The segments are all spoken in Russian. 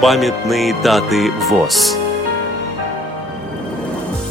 Памятные даты ВОЗ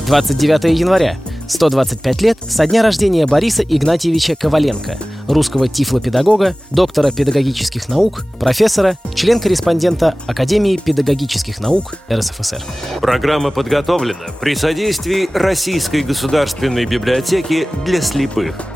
29 января. 125 лет со дня рождения Бориса Игнатьевича Коваленко, русского тифлопедагога, доктора педагогических наук, профессора, член-корреспондента Академии педагогических наук РСФСР. Программа подготовлена при содействии Российской государственной библиотеки для слепых –